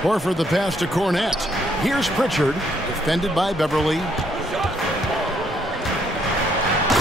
Horford the pass to Kornet. Here's Pritchard, defended by Beverley.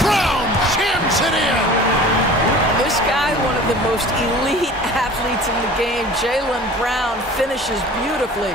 Brown jams it in. This guy, one of the most elite athletes in the game, Jaylen Brown, finishes beautifully.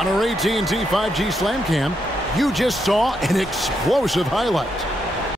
On our AT&T 5G Slam Cam, you just saw an explosive highlight.